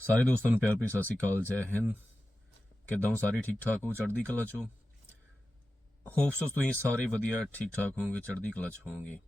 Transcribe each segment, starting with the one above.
ਸਾਰੇ ਦੋਸਤਾਂ ਨੂੰ ਪਿਆਰ ਭਰੀ ਸਤਿ ਸ਼੍ਰੀ ਅਕਾਲ, ਜੈ ਹਿੰਦ। ਕਿਦਾਂ ਹੋ ਸਾਰੇ? ਠੀਕ ਠਾਕ ਹੋ? ਚੜ੍ਹਦੀ ਕਲਾ ਚੋਂ ਹੋਪਸ ਤੁਸੀਂ ਸਾਰੇ ਵਧੀਆ ਠੀਕ ਠਾਕ ਹੋਵੋਗੇ, ਚੜ੍ਹਦੀ ਕਲਾ ਚ ਹੋਵੋਗੇ।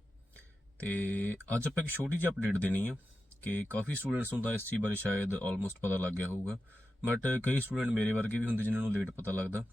ਤੇ ਅੱਜ ਆਪਾਂ ਇੱਕ ਛੋਟੀ ਜਿਹੀ ਅਪਡੇਟ ਦੇਣੀ ਆ ਕਿ ਕਾਫੀ ਸਟੂਡੈਂਟਸ ਨੂੰ ਤਾਂ ਇਸ ਚੀਜ਼ ਬਾਰੇ ਸ਼ਾਇਦ ਆਲਮੋਸਟ ਪਤਾ ਲੱਗ ਗਿਆ ਹੋਊਗਾ। ਬਟ ਕਈ ਸਟੂਡੈਂਟ ਮੇਰੇ ਵਰਗੇ ਵੀ ਹੁੰਦੇ ਜਿਨ੍ਹਾਂ ਨੂੰ ਲੇਟ ਪਤਾ ਲੱਗਦਾ।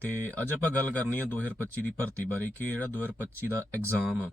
ਤੇ ਅੱਜ ਆਪਾਂ ਗੱਲ ਕਰਨੀ ਆ 2025 ਦੀ ਭਰਤੀ ਬਾਰੇ ਕਿ ਜਿਹੜਾ 2025 ਦਾ ਐਗਜ਼ਾਮ ਆ,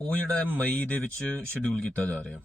ਉਹ ਜਿਹੜਾ ਮਈ ਦੇ ਵਿੱਚ ਸ਼ਡਿਊਲ ਕੀਤਾ ਜਾ ਰਿਹਾ।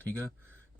ਠੀਕ ਆ?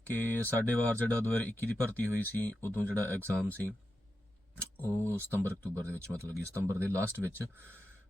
ਕਿ ਸਾਡੇ ਵਾਰ ਜਿਹੜਾ 2021 ਦੀ ਭਰਤੀ ਹੋਈ ਸੀ, ਉਦੋਂ ਜਿਹੜਾ ਐਗਜ਼ਾਮ ਸੀ, ਉਹ ਸਤੰਬਰ, ਅਕਤੂਬਰ ਦੇ ਵਿੱਚ ਮਤਲਬ ਕਿ ਸਤੰਬਰ ਦੇ ਲਾਸਟ ਵਿੱਚ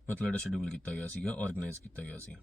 ਮਤਲਬ ਜਿਹੜਾ ਸ਼ਡਿਊਲ ਕੀਤਾ ਗਿਆ ਸੀਗਾ ਆਰਗੇਨਾਈਜ਼ ਕੀਤਾ ਗਿਆ ਸੀ।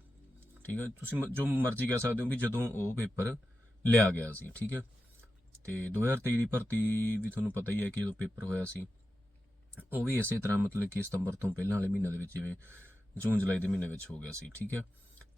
ਠੀਕ ਹੈ ਤੁਸੀਂ ਮ- ਜੋ ਮਰਜ਼ੀ ਕਹਿ ਸਕਦੇ ਹੋ ਵੀ ਜਦੋਂ ਉਹ ਪੇਪਰ ਲਿਆ ਗਿਆ ਸੀ, ਠੀਕ ਹੈ ਤੇ 2023 ਦੀ ਭਰਤੀ ਵੀ ਤੁਹਾਨੂੰ ਪਤਾ ਹੀ ਹੈ ਕਿ ਜਦੋਂ ਪੇਪਰ ਹੋਇਆ ਸੀ, ਉਹ ਵੀ ਇਸੇ ਤਰ੍ਹਾਂ ਮਤਲਬ ਕਿ ਸਤੰਬਰ ਤੋਂ ਪਹਿਲਾਂ ਵਾਲੇ ਮਹੀਨੇ ਦੇ ਵਿੱਚ ਜਿਵੇਂ ਜੂਨ, ਜੁਲਾਈ ਦੇ ਮਹੀਨੇ ਵਿੱਚ ਹੋ ਗਿਆ ਸੀ, ਠੀਕ ਹੈ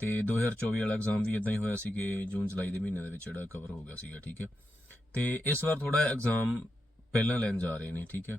ਤੇ 2024 ਵਾਲਾ ਐਗਜ਼ਾਮ ਵੀ ਇਦਾਂ ਹੀ ਹੋਇਆ ਸੀ ਕਿ ਜੂਨ, ਜੁਲਾਈ ਦੇ ਮਹੀਨੇ ਦੇ ਵਿੱਚ ਜਿਹੜਾ ਕਵਰ ਹੋ ਗਿਆ ਸੀਗਾ, ਠੀਕ ਹੈ? ਤੇ ਇਸ ਵਾਰ ਥੋੜਾ ਐਗਜ਼ਾਮ ਪਹਿਲਾਂ ਲੈਣ ਜਾ ਰਹੇ ਨੇ, ਠੀਕ ਹੈ?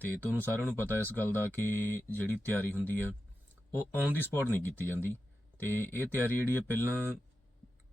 ਤੇ ਤੁਹਾਨੂੰ ਸਾਰਿਆਂ ਨੂੰ ਪਤਾ ਇਸ ਗੱਲ ਦਾ ਕਿ ਜਿਹੜੀ ਤਿਆਰੀ ਹੁੰਦੀ ਆ, ਉਹ ਔਨ ਦੀ ਸਪੌਟ ਨਹੀਂ ਕੀਤੀ ਜਾਂਦੀ। ਤੇ ਇਹ ਤਿਆਰੀ ਜਿਹੜੀ ਹੈ ਪਹਿਲਾਂ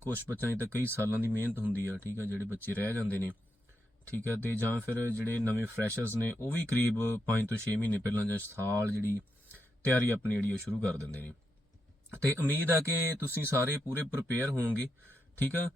ਕੁਝ ਬੱਚਿਆਂ ਦੀ ਤਾਂ ਕਈ ਸਾਲਾਂ ਦੀ ਮਿਹਨਤ ਹੁੰਦੀ ਆ, ਠੀਕ ਆ ਜਿਹੜੇ ਬੱਚੇ ਰਹਿ ਜਾਂਦੇ ਨੇ, ਠੀਕ ਹੈ? ਤੇ ਜਾਂ ਫਿਰ ਜਿਹੜੇ ਨਵੇਂ ਫਰੈਸ਼ਰਸ ਨੇ, ਉਹ ਵੀ ਕਰੀਬ 5 ਤੋਂ 6 ਮਹੀਨੇ ਪਹਿਲਾਂ ਜਾਂ ਸਾਲ ਜਿਹੜੀ ਤਿਆਰੀ ਆਪਣੀ ਜਿਹੜੀ ਉਹ ਸ਼ੁਰੂ ਕਰ ਦਿੰਦੇ ਨੇ। ਤੇ ਉਮੀਦ ਆ ਕਿ ਤੁਸੀਂ ਸਾਰੇ ਪੂਰੇ ਪ੍ਰਪੇਅਰ ਹੋਵੋਗੇ, ਠੀਕ ਆ?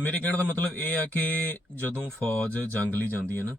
ਮੇਰੇ ਕਹਿਣ ਦਾ ਮਤਲਬ ਇਹ ਆ ਕਿ ਜਦੋਂ ਫੌਜ ਜੰਗ ਲਈ ਜਾਂਦੀ ਹੈ ਨਾ,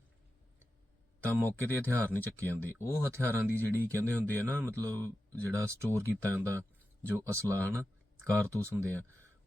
ਤਾਂ ਮੌਕੇ ਤੇ ਹਥਿਆਰ ਨਹੀਂ ਚੱਕੇ ਜਾਂਦੇ। ਉਹ ਹਥਿਆਰਾਂ ਦੀ ਜਿਹੜੀ ਕਹਿੰਦੇ ਹੁੰਦੇ ਆ ਨਾ, ਮਤਲਬ ਜਿਹੜਾ ਸਟੋਰ ਕੀਤਾ ਜਾਂਦਾ, ਜੋ ਅਸਲਾ ਹਨਾ, ਕਾਰਤੂਸ ਹੁੰਦੇ ਆ,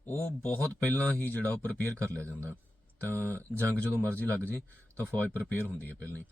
ਉਹ ਬਹੁਤ ਪਹਿਲਾਂ ਹੀ ਜਿਹੜਾ ਉਹ ਪ੍ਰਪੇਅਰ ਕਰ ਲਿਆ ਜਾਂਦਾ। ਤਾਂ ਜੰਗ ਜਦੋਂ ਮਰਜ਼ੀ ਲੱਗ ਜੇ, ਤਾਂ ਫੌਜ ਪ੍ਰਪੇਅਰ ਹੁੰਦੀ ਹੈ ਪਹਿਲਾਂ ਹੀ।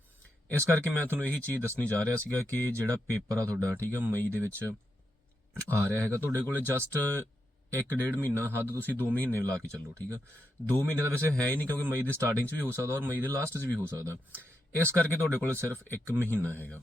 ਇਸ ਕਰਕੇ ਮੈਂ ਤੁਹਾਨੂੰ ਇਹੀ ਚੀਜ਼ ਦੱਸਣੀ ਜਾ ਰਿਹਾ ਸੀਗਾ ਕਿ ਜਿਹੜਾ ਪੇਪਰ ਆ ਤੁਹਾਡਾ, ਠੀਕ ਆ, ਮਈ ਦੇ ਵਿੱਚ ਆ ਰਿਹਾ ਹੈਗਾ। ਤੁਹਾਡੇ ਕੋਲੇ ਜਸਟ ਇੱਕ ਡੇਢ ਮਹੀਨਾ, ਹੱਦ ਤੁਸੀਂ 2 ਮਹੀਨੇ ਲਾ ਕੇ ਚੱਲੋ, ਠੀਕ ਆ? 2 ਮਹੀਨੇ ਦਾ ਵੈਸੇ ਹੈ ਹੀ ਨਹੀਂ ਕਿਉਂਕਿ ਮਈ ਦੀ ਸਟਾਰਟਿੰਗ 'ਚ ਵੀ ਹੋ ਸਕਦਾ ਔਰ ਮਈ ਦੇ ਲਾਸਟ 'ਚ ਵੀ ਹੋ ਸਕਦਾ। ਇਸ ਕਰਕੇ ਤੁਹਾਡੇ ਕੋਲ ਸਿਰਫ 1 ਮਹੀਨਾ ਹੈਗਾ।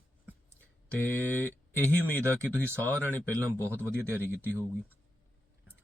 ਤੇ ਇਹੀ ਉਮੀਦ ਆ ਕਿ ਤੁਸੀਂ ਸਾਰਿਆਂ ਨੇ ਪਹਿਲਾਂ ਬਹੁਤ ਵਧੀਆ ਤਿਆਰੀ ਕੀਤੀ ਹੋਊਗੀ,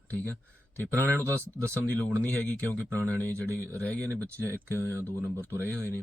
ਠੀਕ ਆ? ਤੇ ਪੁਰਾਣਿਆਂ ਨੂੰ ਤਾਂ ਦੱਸਣ ਦੀ ਲੋੜ ਨਹੀਂ ਹੈਗੀ ਕਿਉਂਕਿ ਪੁਰਾਣਿਆਂ ਨੇ ਜਿਹੜੇ ਰਹਿ ਗਏ ਨੇ ਬੱਚੇ, ਇੱਕ ਜਾਂ ਦੋ ਨੰਬਰ ਤੋਂ ਰਹੇ ਹੋਏ ਨੇ,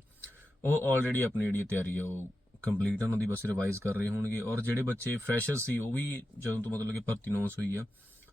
ਉਹ ਆਲਰੇਡੀ ਆਪਣੀ ਜਿਹੜੀ ਤਿਆਰੀ ਆ ਉਹ ਕੰਪਲੀਟ ਉਹਨਾਂ ਦੀ ਬਸ ਰਿਵਾਈਜ਼ ਕਰ ਰਹੇ ਹੋਣਗੇ। ਔਰ ਜਿਹੜੇ ਬੱਚੇ ਫਰੈਸ਼ਰ ਸੀ, ਉਹ ਵੀ ਜਦੋਂ ਤੋਂ ਮਤਲਬ ਕਿ ਭਰਤੀ ਅਨਾਉਂਸ ਹੋਈ ਆ,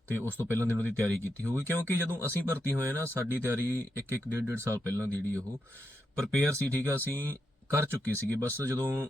ਤੇ ਉਸ ਤੋਂ ਪਹਿਲਾਂ ਦੀ ਉਹਨਾਂ ਦੀ ਤਿਆਰੀ ਕੀਤੀ ਹੋਊਗੀ। ਕਿਉਂਕਿ ਜਦੋਂ ਅਸੀਂ ਭਰਤੀ ਹੋਏ ਨਾ, ਸਾਡੀ ਤਿਆਰੀ ਇੱਕ ਇੱਕ ਡੇਢ ਡੇਢ ਸਾਲ ਪਹਿਲਾਂ ਦੀ ਜਿਹੜੀ ਉਹ ਪ੍ਰਪੇਅਰ ਸੀ, ਠੀਕ ਆ, ਅਸੀਂ ਕਰ ਚੁੱਕੇ ਸੀਗੇ। ਬਸ ਜਦੋਂ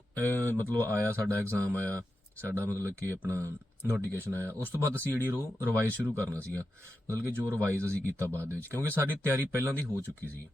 ਮਤਲਬ ਆਇਆ, ਸਾਡਾ ਐਗਜ਼ਾਮ ਆਇਆ, ਸਾਡਾ ਮਤਲਬ ਕਿ ਆਪਣਾ ਨੋਟੀਫਿਕੇਸ਼ਨ ਆਇਆ, ਉਸ ਤੋਂ ਬਾਅਦ ਅਸੀਂ ਜਿਹੜੀ ਉਹ ਰਿਵਾਈਜ਼ ਸ਼ੁਰੂ ਕਰਨਾ ਸੀਗਾ। ਮਤਲਬ ਕਿ ਜੋ ਰਿਵਾਈਜ਼ ਅਸੀਂ ਕੀਤਾ ਬਾਅਦ ਦੇ ਵਿੱਚ। ਕਿਉਂਕਿ ਸਾਡੀ ਤਿਆਰੀ ਪਹਿਲਾਂ ਦੀ ਹੋ ਚੁੱਕੀ ਸੀ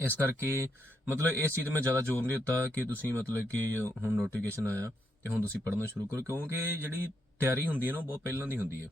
ਇਸ ਕਰਕੇ ਮਤਲਬ ਇਸ ਚੀਜ਼ ਤੇ ਮੈਂ ਜ਼ਿਆਦਾ ਜ਼ੋਰ ਨਹੀਂ ਦਿੱਤਾ ਕਿ ਤੁਸੀਂ ਮਤਲਬ ਕਿ ਹੁਣ ਨੋਟੀਫਿਕੇਸ਼ਨ ਆਇਆ ਤੇ ਹੁਣ ਤੁਸੀਂ ਪੜ੍ਹਨਾ ਸ਼ੁਰੂ ਕਰੋ, ਕਿਉਂਕਿ ਜਿਹੜੀ ਤਿਆਰੀ ਹੁੰਦੀ ਹੈ ਨਾ, ਉਹ ਬਹੁਤ ਪਹਿਲਾਂ ਦੀ ਹੁੰਦੀ ਹੈ।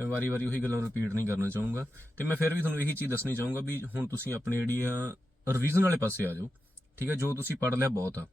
ਮੈਂ ਵਾਰੀ-ਵਾਰੀ ਉਹੀ ਗੱਲਾਂ ਰਿਪੀਟ ਨਹੀਂ ਕਰਨਾ ਚਾਹੂੰਗਾ। ਤੇ ਮੈਂ ਫਿਰ ਵੀ ਤੁਹਾਨੂੰ ਇਹੀ ਚੀਜ਼ ਦੱਸਣੀ ਚਾਹੂੰਗਾ ਵੀ ਹੁਣ ਤੁਸੀਂ ਆਪਣੀ ਜਿਹੜੀ ਆ ਰਿਵੀਜ਼ਨ ਵਾਲੇ ਪਾਸੇ ਆ ਜਾਓ, ਠੀਕ ਹੈ, ਜੋ ਤੁਸੀਂ ਪੜ੍ਹ ਲਿਆ ਬਹੁਤ ਆ।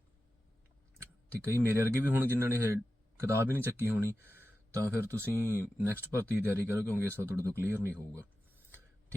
ਤੇ ਕਈ ਮੇਰੇ ਵਰਗੇ ਵੀ ਹੁਣ ਜਿਨ੍ਹਾਂ ਨੇ ਕਿਤਾਬ ਹੀ ਨਹੀਂ ਚੱਕੀ ਹੋਣੀ, ਤਾਂ ਫਿਰ ਤੁਸੀਂ ਨੈਕਸਟ ਭਰਤੀ ਦੀ ਤਿਆਰੀ ਕਰੋ, ਕਿਉਂਕਿ ਇਸ ਵਾਰ ਤੁਹਾਡੇ ਤੋਂ ਕਲੀਅਰ ਨਹੀਂ ਹੋਊਗਾ।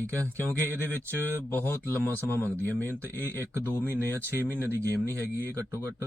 ਠੀਕ ਹੈ, ਕਿਉਂਕਿ ਇਹਦੇ ਵਿੱਚ ਬਹੁਤ ਲੰਮਾ ਸਮਾਂ ਮੰਗਦੀ ਹੈ ਮਿਹਨਤ। ਇਹ 1-2 ਮਹੀਨੇ ਜਾਂ 6 ਮਹੀਨੇ ਦੀ ਗੇਮ ਨਹੀਂ ਹੈਗੀ, ਇਹ ਘੱਟੋ ਘੱਟ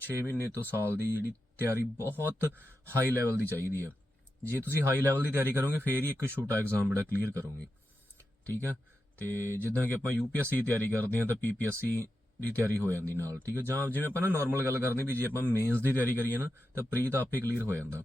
6 ਮਹੀਨੇ ਤੋਂ ਸਾਲ ਦੀ ਜਿਹੜੀ ਤਿਆਰੀ ਬਹੁਤ ਹਾਈ ਲੈਵਲ ਦੀ ਚਾਹੀਦੀ ਹੈ। ਜੇ ਤੁਸੀਂ ਹਾਈ ਲੈਵਲ ਦੀ ਤਿਆਰੀ ਕਰੋਗੇ, ਫੇਰ ਹੀ ਇੱਕ ਛੋਟਾ ਐਗਜ਼ਾਮ ਜਿਹੜਾ ਕਲੀਅਰ ਕਰੋਗੇ। ਠੀਕ ਹੈ, ਤੇ ਜਿੱਦਾਂ ਕਿ ਆਪਾਂ ਯੂਪੀਐਸਸੀ ਦੀ ਤਿਆਰੀ ਕਰਦੇ ਹਾਂ ਤਾਂ ਪੀਪੀਐਸਸੀ ਦੀ ਤਿਆਰੀ ਹੋ ਜਾਂਦੀ ਨਾਲ। ਠੀਕ ਹੈ, ਜਾਂ ਜਿਵੇਂ ਆਪਾਂ ਨਾ ਨਾਰਮਲ ਗੱਲ ਕਰਦੇ ਵੀ ਜੇ ਆਪਾਂ ਮੇਨਸ ਦੀ ਤਿਆਰੀ ਕਰੀਏ ਨਾ, ਤਾਂ ਪ੍ਰੀ ਤਾਂ ਆਪੇ ਕਲੀਅਰ ਹੋ ਜਾਂਦਾ।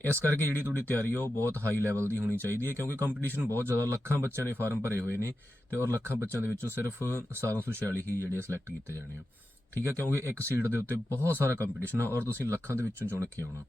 ਇਸ ਕਰਕੇ ਜਿਹੜੀ ਤੁਹਾਡੀ ਤਿਆਰੀ ਆ, ਉਹ ਬਹੁਤ ਹਾਈ ਲੈਵਲ ਦੀ ਹੋਣੀ ਚਾਹੀਦੀ ਹੈ, ਕਿਉਂਕਿ ਕੰਪੀਟੀਸ਼ਨ ਬਹੁਤ ਜ਼ਿਆਦਾ ਲੱਖਾਂ ਬੱਚਿਆਂ ਨੇ ਫਾਰਮ ਭਰੇ ਹੋਏ ਨੇ ਤੇ ਔਰ ਲੱਖਾਂ ਬੱਚਿਆਂ ਦੇ ਵਿੱਚੋਂ ਸਿਰਫ 1746 ਹੀ ਜਿਹੜੇ ਸਿਲੈਕਟ ਕੀਤੇ ਜਾਣੇ ਆ। ਠੀਕ ਹੈ ਕਿਉਂਕਿ ਇੱਕ ਸੀਟ ਦੇ ਉੱਤੇ ਬਹੁਤ ਸਾਰਾ ਕੰਪੀਟੀਸ਼ਨ ਆ ਔਰ ਤੁਸੀਂ ਲੱਖਾਂ ਦੇ ਵਿੱਚੋਂ ਚੁਣ ਕੇ ਆਉਣਾ।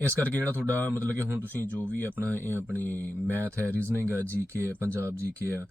ਇਸ ਕਰਕੇ ਜਿਹੜਾ ਤੁਹਾਡਾ ਮਤਲਬ ਕਿ ਹੁਣ ਤੁਸੀਂ ਜੋ ਵੀ ਆਪਣਾ ਇਹ ਆਪਣੀ ਮੈਥ ਹੈ ਰੀਜ਼ਨਿੰਗ ਹੈ ਜੀਕੇ ਹੈ ਪੰਜਾਬ ਜੀਕੇ ਆ,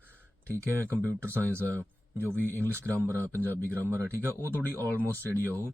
ਠੀਕ ਹੈ ਕੰਪਿਊਟਰ ਸਾਇੰਸ ਆ, ਜੋ ਵੀ ਇੰਗਲਿਸ਼ ਗ੍ਰਾਮਰ ਆ, ਪੰਜਾਬੀ ਗ੍ਰਾਮਰ ਆ, ਠੀਕ ਆ, ਉਹ ਤੁਹਾਡੀ ਆਲਮੋਸਟ ਜਿਹੜੀ ਆ ਉਹ।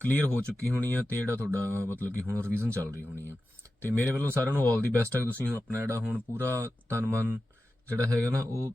ਕਲੀਅਰ ਹੋ ਚੁੱਕੀ ਹੋਣੀ ਆ ਤੇ ਜਿਹੜਾ ਤੁਹਾਡਾ, ਮਤਲਬ ਕਿ ਹੁਣ ਰਿਵੀਜ਼ਨ ਚੱਲ ਰਹੀ ਹੋਣੀ ਆ। ਤੇ ਮੇਰੇ ਵੱਲੋਂ ਸਾਰਿਆਂ ਨੂੰ ਆਲ ਦੀ ਬੈਸਟ ਹੈ ਕਿ ਤੁਸੀਂ ਆਪਣਾ ਜਿਹੜਾ ਹੁਣ ਪੂਰਾ ਤਨ ਮਨ ਜਿਹੜਾ ਹੈਗਾ ਨਾ, ਉਹ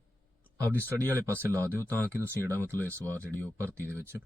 ਆਪਦੀ ਸਟੱਡੀ ਵਾਲੇ ਪਾਸੇ ਲਾ ਦਿਓ ਤਾਂ ਕਿ ਤੁਸੀਂ ਜਿਹੜਾ ਮਤਲਬ ਇਸ ਵਾਰ ਜਿਹੜੀ ਉਹ ਭਰਤੀ ਦੇ ਵਿੱਚ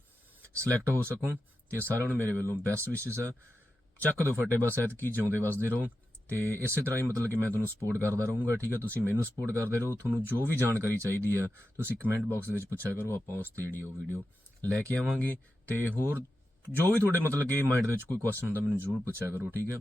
ਸਿਲੈਕਟ ਹੋ ਸਕੋ। ਤੇ ਸਾਰਿਆਂ ਨੂੰ ਮੇਰੇ ਵੱਲੋਂ ਬੈਸਟ ਵਿਸ਼ੇਸ ਆ। ਚੱਕ ਦੋ ਫੱਟੇ ਬਸ ਐਤਕੀ, ਜਿਉਂਦੇ ਵਸਦੇ ਰਹੋ। ਤੇ ਇਸੇ ਤਰ੍ਹਾਂ ਹੀ ਮਤਲਬ ਕਿ ਮੈਂ ਤੁਹਾਨੂੰ ਸਪੋਰਟ ਕਰਦਾ ਰਹੂੰਗਾ, ਠੀਕ ਹੈ ਤੁਸੀਂ ਮੈਨੂੰ ਸਪੋਰਟ ਕਰਦੇ ਰਹੋ। ਤੁਹਾਨੂੰ ਜੋ ਵੀ ਜਾਣਕਾਰੀ ਚਾਹੀਦੀ ਆ, ਤੁਸੀਂ ਕਮੈਂਟ ਬਾਕਸ ਦੇ ਵਿੱਚ ਪੁੱਛਿਆ ਕਰੋ, ਆਪਾਂ ਉਸ ਤੇ ਜਿਹੜੀ ਉਹ ਵੀਡੀਓ ਲੈ ਕੇ ਆਵਾਂਗੇ। ਤੇ ਹੋਰ ਜੋ ਵੀ ਤੁਹਾਡੇ ਮਤਲਬ ਕਿ ਮਾਈਂਡ ਦੇ ਵਿੱਚ ਕੋਈ ਕੁਐਸਚਨ ਹੁੰਦਾ, ਮੈਨੂੰ ਜ਼ਰੂਰ ਪੁੱਛਿਆ ਕਰੋ, ਠੀਕ ਹੈ?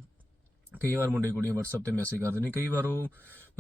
ਕਈ ਵਾਰ ਮੁੰਡੇ ਕੁੜੀਆਂ WhatsApp ਤੇ ਮੈਸੇਜ ਕਰਦੇ ਨੇ, ਕਈ ਵਾਰ ਉਹ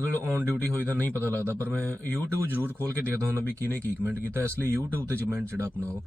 ਮਤਲਬ ਔਨ ਡਿਊਟੀ ਹੋਈ ਤਾਂ ਨਹੀਂ ਪਤਾ ਲੱਗਦਾ, ਪਰ ਮੈਂ YouTube ਜ਼ਰੂਰ ਖੋਲ ਕੇ ਦੇਖਦਾ ਹੁੰਦਾ ਵੀ ਕਿਹਨੇ ਕੀ ਕਮੈਂਟ ਕੀਤਾ, ਇਸ ਲਈ YouTube ਤੇ ਕਮੈਂਟ ਜਿਹੜਾ ਆਪਣਾ ਉਹ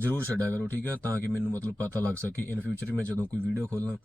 ਜ਼ਰੂਰ ਛੱਡਿਆ ਕਰੋ, ਠੀਕ ਹੈ? ਤਾਂ ਕਿ ਮੈਨੂੰ ਮਤਲਬ ਪਤਾ ਲੱਗ ਸਕੇ ਇਨ ਫਿਊਚਰ ਮੈਂ ਜਦੋਂ ਕੋਈ ਵੀਡੀਓ ਖੋਲਾਂ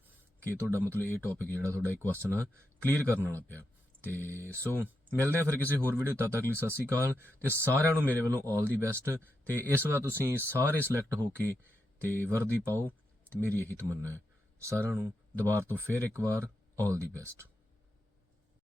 ਕਿ ਤੁਹਾਡਾ ਮਤਲਬ ਇਹ ਟੌਪਿਕ ਜਿਹੜਾ ਤੁਹਾਡਾ ਇੱਕ ਕੁਐਸਚਨ ਆ ਕਲੀਅਰ ਕਰਨ ਵਾਲਾ ਪਿਆ। ਤੇ ਸੋ ਮਿਲਦੇ ਆ ਫਿਰ ਕਿਸੇ ਹੋਰ ਵੀਡੀਓ ਤਦ ਤੱਕ ਲਈ ਸਤਿ ਸ਼੍ਰੀ ਅਕਾਲ ਤੇ ਸਾਰਿਆਂ ਨੂੰ ਮੇਰੇ ਵੱਲੋਂ 올 ਦੀ ਬੈਸਟ ਤੇ ਇਸ ਵਾਰ ਤੁਸੀਂ ਸਾਰੇ ਸਿਲੈਕਟ ਹੋ ਕੇ ਤੇ ਵਰਦੀ ਪਾਓ ਤੇ ਮੇਰੀ ਇਹੀ ਤਮੰਨਾ ਹੈ ਸਾਰਿਆਂ ਨੂੰ ਦੁਬਾਰਾ ਤੋਂ ਫਿਰ ਇੱਕ ਵਾਰ 올 ਦੀ ਬੈਸਟ